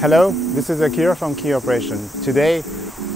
Hello, this is Akira from Key Operation. Today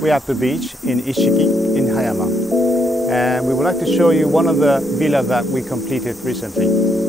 we're at the beach in Ishiki in Hayama and we would like to show you one of the villas that we completed recently.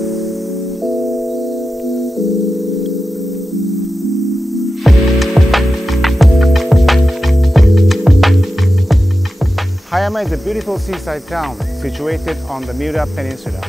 Hayama is a beautiful seaside town situated on the Miura Peninsula.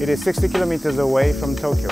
It is 60 kilometers away from Tokyo.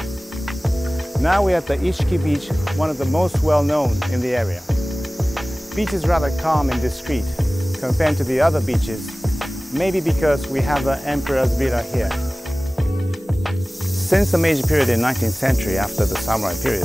Now we're at the Ishiki beach, one of the most well-known in the area. Beach is rather calm and discreet compared to the other beaches, maybe because we have the Emperor's Villa here. Since the Meiji period in 19th century after the samurai period,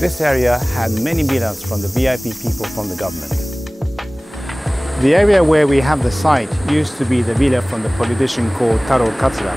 this area had many villas from the VIP people from the government. The area where we have the site used to be the villa from the politician called Taro Katsura.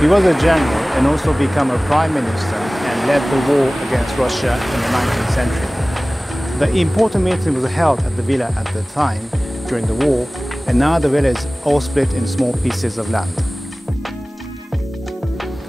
He was a general and also became a prime minister and led the war against Russia in the 19th century. The important meeting was held at the villa at the time during the war and now the villa is all split in small pieces of land.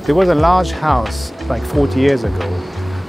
There was a large house like 40 years ago,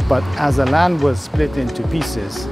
but as the land was split into pieces,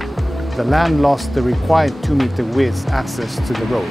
the land lost the required two meter width access to the road,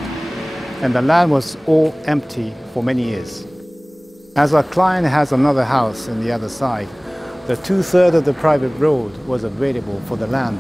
and the land was all empty for many years. As our client has another house on the other side, the two-thirds of the private road was available for the land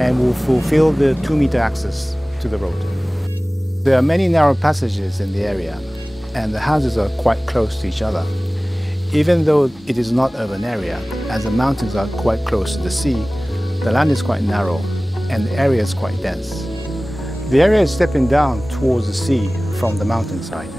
and will fulfill the two meter access to the road. There are many narrow passages in the area, and the houses are quite close to each other. Even though it is not urban area, as the mountains are quite close to the sea, the land is quite narrow and the area is quite dense. The area is stepping down towards the sea from the mountainside.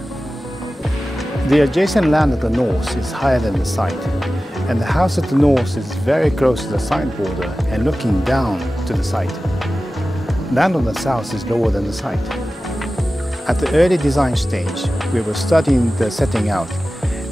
The adjacent land at the north is higher than the site, and the house at the north is very close to the site border and looking down to the site. Land on the south is lower than the site. At the early design stage, we were studying the setting out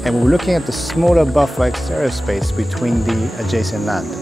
and we were looking at the smaller buffer exterior space between the adjacent land.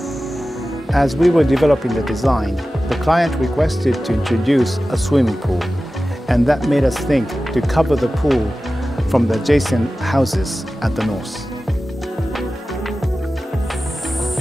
As we were developing the design, the client requested to introduce a swimming pool, and that made us think to cover the pool from the adjacent houses at the north.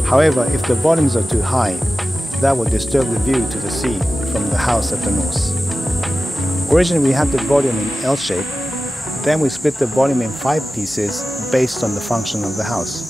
However, if the bottoms are too high, that would disturb the view to the sea from the house at the north. Originally we had the volume in L shape, then we split the volume in five pieces based on the function of the house.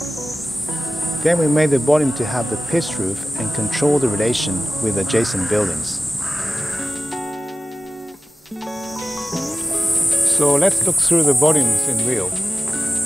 Then we made the volume to have the pitched roof and control the relation with adjacent buildings. So let's look through the volumes in real.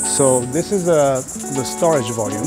So this is the, the storage volume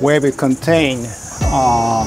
where we contain uh,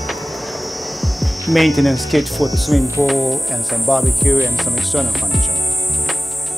maintenance kit for the swimming pool and some barbecue and some external furniture.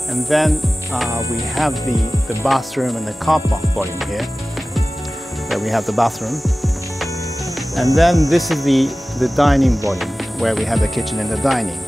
And then uh, we have the, the bathroom and the car park volume here where we have the bathroom. And then this is the, the dining volume, where we have the kitchen and the dining.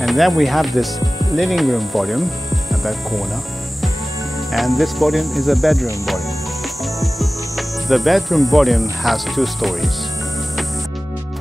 And then we have this living room volume at that corner. And this volume is a bedroom volume. The bedroom volume has two stories.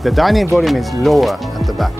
The dining volume is lower at the back,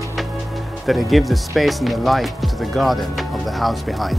that it gives the space and the light to the garden of the house behind.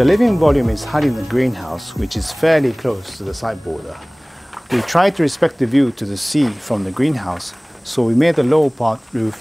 The living volume is hiding the greenhouse, which is fairly close to the side border. We tried to respect the view to the sea from the greenhouse, so we made the lower part roof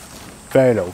very low.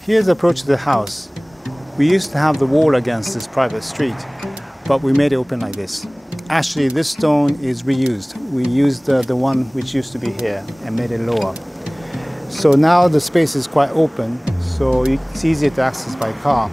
Here's the approach to the house. We used to have the wall against this private street, but we made it open like this. Actually, this stone is reused. We used the, the one which used to be here and made it lower. So now the space is quite open, so it's easier to access by car.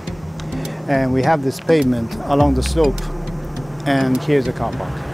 And we have this pavement along the slope, and here's a car park.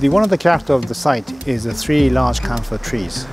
The, one of the character of the site is the three large camphor trees.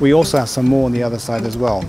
We also have some more on the other side as well.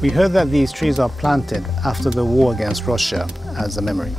We heard that these trees are planted after the war against Russia as a memory.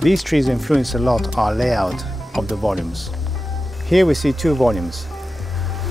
These trees influence a lot our layout of the volumes. Here we see two volumes.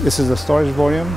This is the storage volume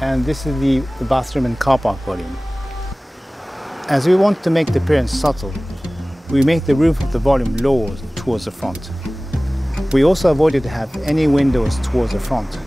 and this is the, bathroom and car park volume. As we want to make the appearance subtle, we make the roof of the volume lower towards the front. We also avoided to have any windows towards the front.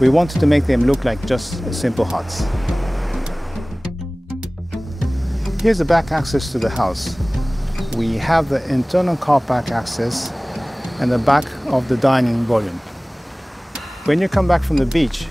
We wanted to make them look like just simple huts. Here's the back access to the house. We have the internal car park access and the back of the dining volume. When you come back from the beach,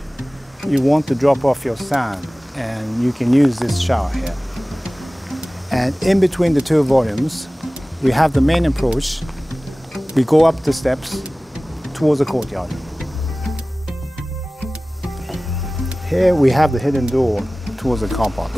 you want to drop off your sand and you can use this shower here. And in between the two volumes, we have the main approach. We go up the steps towards the courtyard. Here we have the hidden door towards the car park.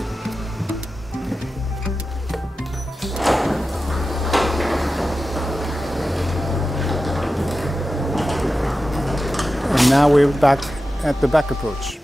Now we're back at the back approach.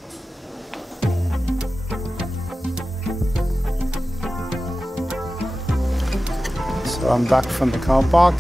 So I'm back from the car park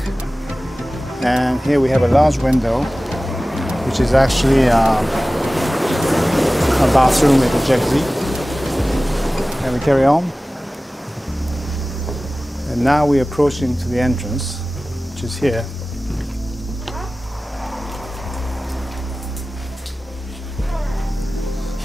and here we have a large window which is actually um, a bathroom with a jacuzzi. And we carry on. And now we're approaching to the entrance which is here.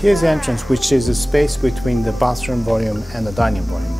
Here's the entrance, which is the space between the bathroom volume and the dining volume.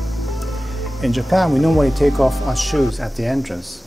In Japan, we normally take off our shoes at the entrance,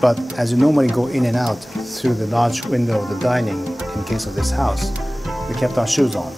but as you normally go in and out through the large window of the dining, in case of this house, we kept our shoes on.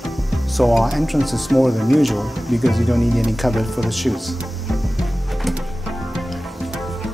So our entrance is smaller than usual because you don't need any cupboard for the shoes.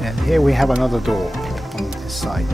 And here we have another door on this side,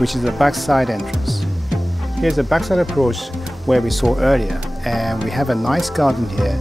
which is the backside entrance. Here's the backside approach where we saw earlier and we have a nice garden here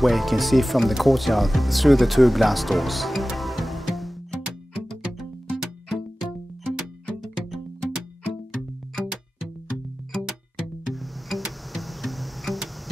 where you can see from the courtyard through the two glass doors.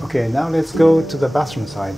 Okay, now let's go to the bathroom side.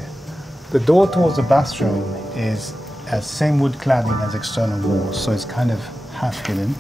The door towards the bathroom is a same wood cladding as external walls, so it's kind of half hidden.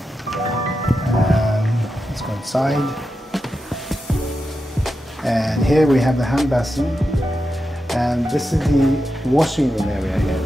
Um, let's go inside. And here we have the hand basin. And this is the washing room area here.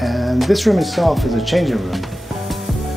And this room itself is a changing room.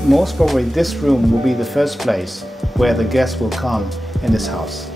Most probably this room will be the first place where the guests will come in this house.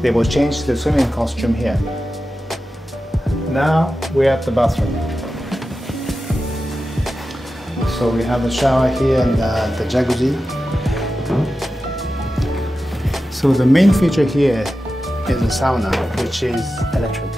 They will change the swimming costume here. Now we're at the bathroom. So we have the shower here and uh, the jacuzzi. So the main feature here is the sauna, which is electric.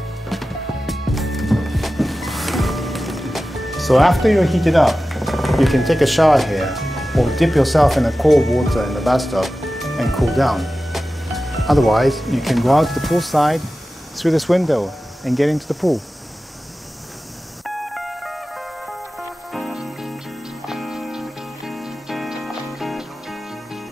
So after you're heated up, you can take a shower here or dip yourself in the cold water in the bathtub and cool down. Otherwise, you can go out to the poolside through this window and get into the pool.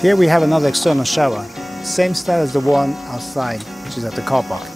Here we have another external shower, same style as the one outside, which is at the car park.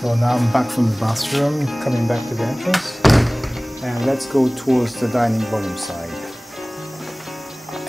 So now I'm back from the bathroom, coming back to the entrance. And let's go towards the dining volume side.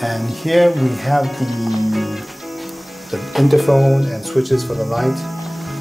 And here we have the, the interphone and switches for the light,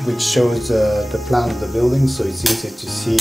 which shows uh, the plan of the building, so it's easy to see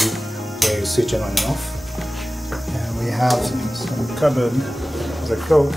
where you switch it on and off. And we have some cupboard, the cloak,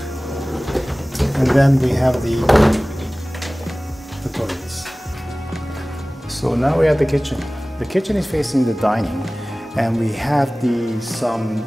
and then we have the, toilets. So now we're at the kitchen. The kitchen is facing the dining and we have the some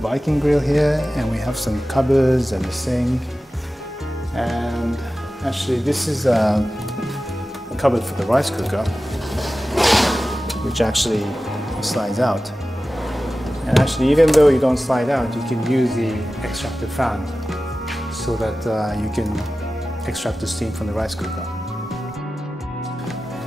Viking grill here and we have some cupboards and a sink and actually this is a cupboard for the rice cooker which actually slides out and actually even though you don't slide out you can use the extractor fan so that uh, you can extract the steam from the rice cooker.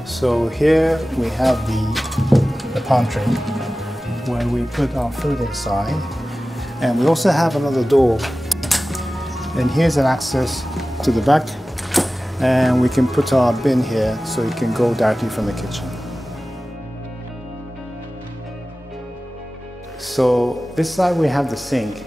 So here we have the, the pantry where we put our food inside and we also have another door and here's an access to the back and we can put our bin here so it can go directly from the kitchen. So this side we have the sink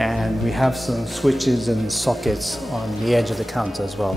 and we have some switches and sockets on the edge of the counter as well.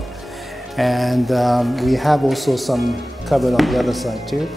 And um, we have also some cupboard on the other side too.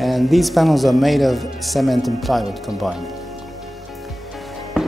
And these panels are made of cement and plywood combined.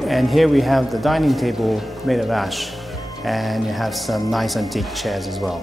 And here we have the dining table made of ash and you have some nice antique chairs as well.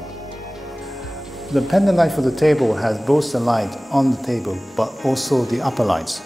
The pendant light for the table has both the light on the table but also the upper lights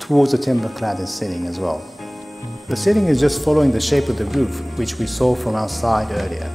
towards the timber cladded ceiling as well. The ceiling is just following the shape of the roof which we saw from outside earlier.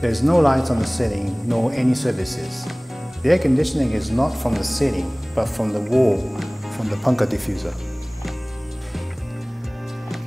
There's no lights on the ceiling nor any services. The air conditioning is not from the ceiling but from the wall from the Punka diffuser.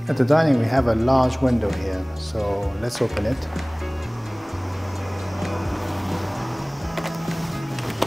At the dining we have a large window here, so let's open it.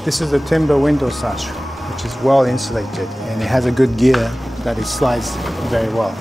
This is the timber window sash, which is well insulated and it has a good gear that it slides very well.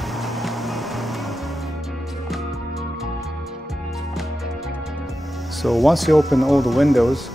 So once you open all the windows,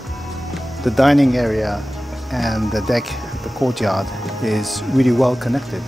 the dining area and the deck, the courtyard is really well connected.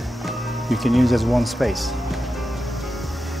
You can use as one space.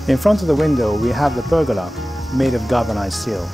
In front of the window, we have the pergola made of galvanized steel.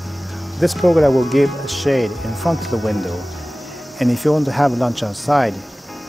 This pergola will give a shade in front of the window, and if you want to have lunch outside,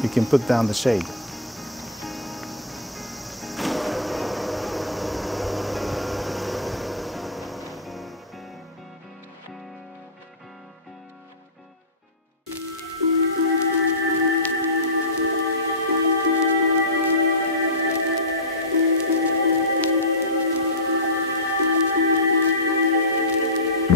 you can put down the shade.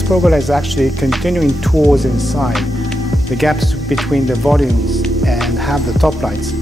This pergola is actually continuing towards inside the gaps between the volumes and have the top lights.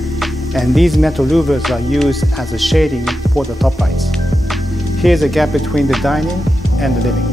And these metal louvers are used as a shading for the top lights. Here's a gap between the dining and the living.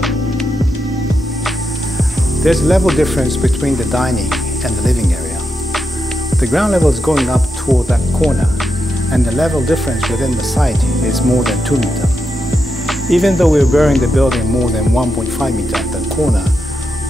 There's a level difference between the dining and the living area. The ground level is going up toward that corner and the level difference within the site is more than 2 meters. Even though we're burying the building more than 1.5 meter at the corner,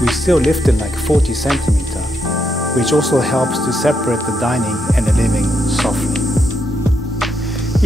we still lifted like 40 centimeter, which also helps to separate the dining and the living softly.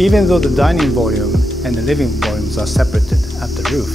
Even though the dining volume and the living volumes are separated at the roof,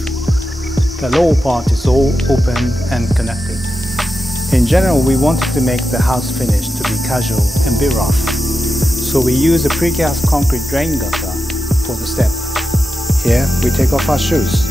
the lower part is all open and connected. In general, we wanted to make the house finish to be casual and be rough, so we use a precast concrete drain gutter for the step. Here, we take off our shoes.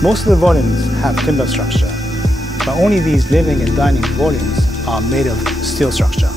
Most of the volumes have timber structure, but only these living and dining volumes are made of steel structure.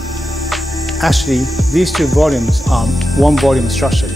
Actually, these two volumes are one volume structurally,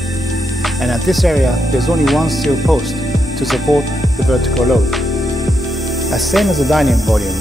and at this area, there's only one steel post to support the vertical load. As same as the dining volume,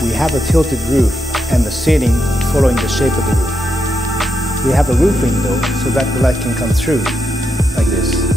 we have a tilted roof and the ceiling following the shape of the roof. We have a roof window so that the light can come through, like this.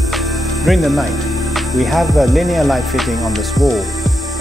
During the night, we have a linear light fitting on this wall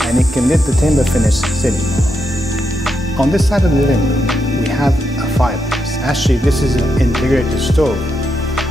and it can lit the timber finished ceiling. On this side of the living room, we have a fireplace. Actually, this is an integrated stove.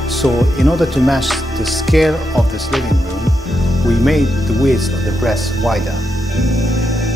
So in order to match the scale of this living room, we made the width of the breast wider.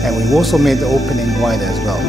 And we've also made the opening wider as well.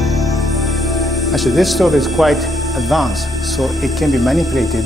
Actually, this stove is quite advanced, so it can be manipulated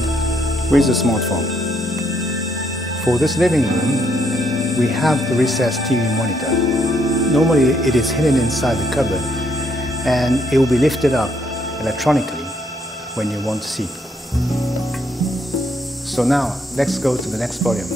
with a smartphone. For this living room, we have the recessed TV monitor. Normally it is hidden inside the cupboard and it will be lifted up electronically when you want to see. So now let's go to the next volume.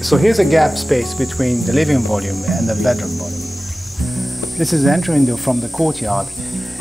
So here's a gap space between the living volume and the bedroom volume. This is the entry window from the courtyard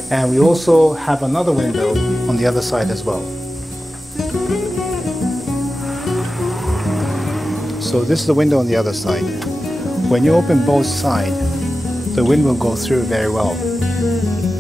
and we also have another window on the other side as well. So this is the window on the other side. When you open both sides, the wind will go through very well.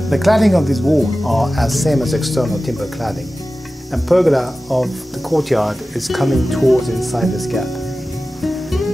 The cladding of this wall are as same as external timber cladding, and pergola of the courtyard is coming towards inside this gap.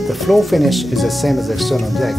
The floor finish is the same as external deck,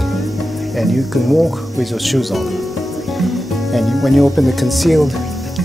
and you can walk with your shoes on. And when you open the concealed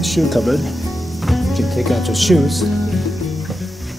shoe cupboard, you can take out your shoes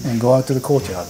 and go out to the courtyard.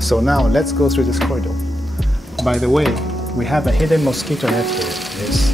So now let's go through this corridor. By the way, we have a hidden mosquito net here. This.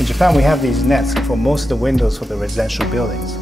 In Japan, we have these nets for most of the windows for the residential buildings.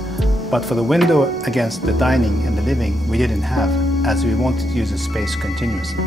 But for the window against the dining and the living, we didn't have, as we wanted to use the space continuously.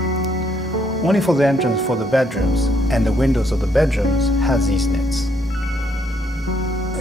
Only for the entrance for the bedrooms and the windows of the bedrooms has these nets.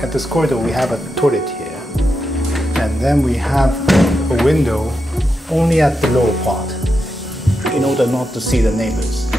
At this corridor, we have a toilet here. And then we have a window only at the lower part in order not to see the neighbors.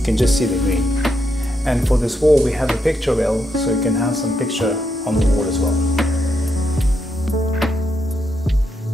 You can just see the green. And for this wall, we have a picture rail, so you can have some picture on the wall as well.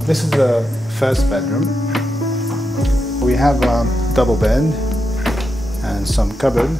This is the first bedroom. We have a double bed and some cupboard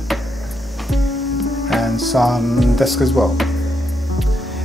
and some desk as well.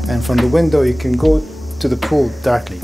And from the window, you can go to the pool directly.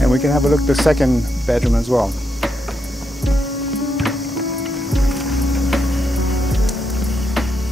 And we can have a look at the second bedroom as well.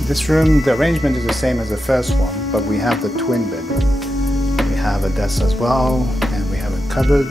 This room, the arrangement is the same as the first one, but we have the twin bedroom. We have a desk as well, and we have a cupboard.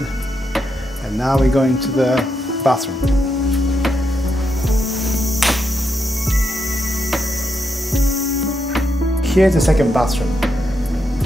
And now we're going to the bathroom. Here's the second bathroom.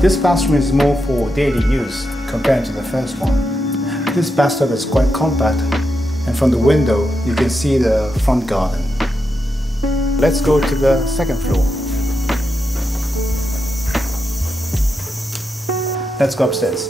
This bathroom is more for daily use compared to the first one. This bathtub is quite compact and from the window you can see the front garden. Let's go to the second floor. Let's go upstairs.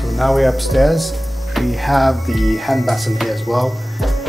So now we're upstairs. We have the hand basin here as well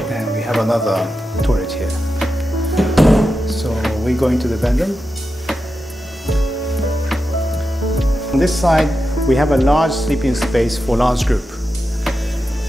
and we have another toilet here So we're going to the bedroom. On this side, we have a large sleeping space for large group.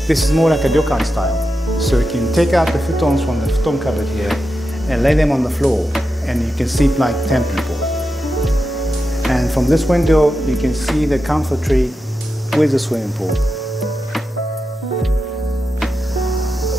This is more like a ryokan style. So you can take out the futons from the futon cupboard here and lay them on the floor and you can sleep like 10 people. And from this window, you can see the camphor tree with the swimming pool.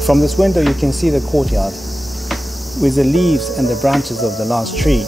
From this window, you can see the courtyard with the leaves and the branches of the large tree,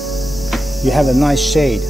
you have a nice shade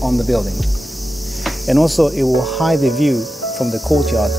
on the building. And also it will hide the view from the courtyard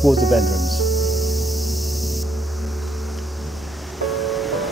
towards the bedrooms.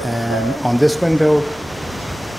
And on this window,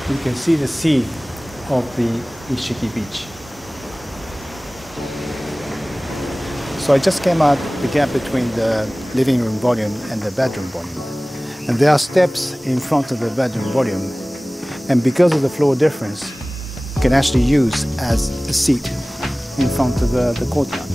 you can see the sea of the Ishiki beach. So I just came out the gap between the living room volume and the bedroom volume. And there are steps in front of the bedroom volume. And because of the floor difference, you can actually use as a seat in front of the, the courtyard.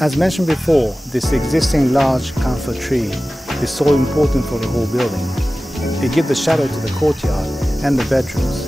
As mentioned before, this existing large camphor tree is so important for the whole building. It gives the shadow to the courtyard and the bedrooms.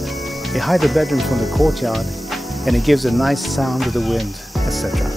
It hides the bedrooms from the courtyard and it gives a nice sound of the wind etc.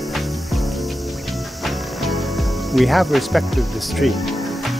We have respected this tree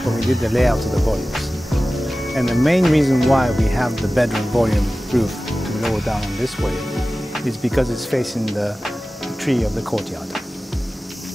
when we did the layout of the volumes. And the main reason why we have the bedroom volume roof to lower down this way is because it's facing the tree of the courtyard.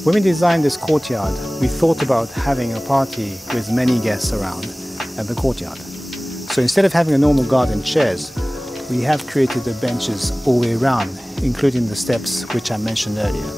When we designed this courtyard, we thought about having a party with many guests around at the courtyard. So instead of having a normal garden chairs, we have created the benches all the way around including the steps which I mentioned earlier.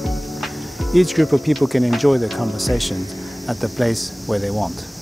Each group of people can enjoy the conversation at the place where they want.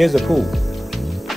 Here's the pool.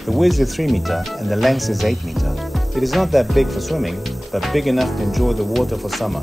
The width is 3 meter and the length is 8 meter. It is not that big for swimming, but big enough to enjoy the water for summer.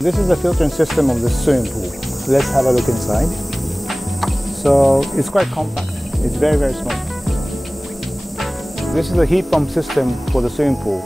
This is the filtering system of the swimming pool. Let's have a look inside. So it's quite compact. It's very, very small. This is a heat pump system for the swimming pool.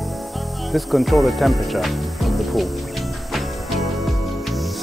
This controls the temperature of the pool.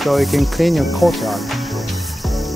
So you can clean your courtyard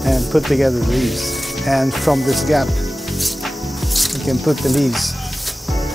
and put together the leaves. And from this gap, you can put the leaves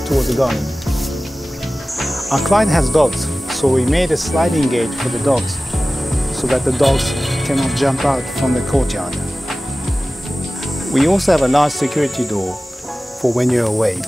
towards the garden. Our client has dogs, so we made a sliding gate for the dogs so that the dogs cannot jump out from the courtyard. We also have a large security door for when you're away.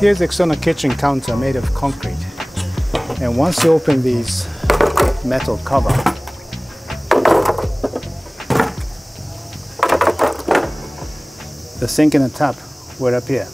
Here's the external kitchen counter made of concrete. And once you open these metal cover, the sink and the tap will appear.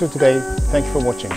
That's today. Thank you for watching.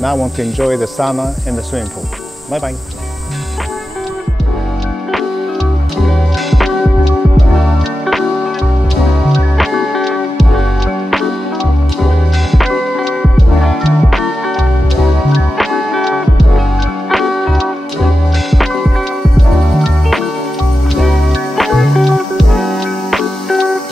Now I want to enjoy the sauna and the swimming pool. Bye bye.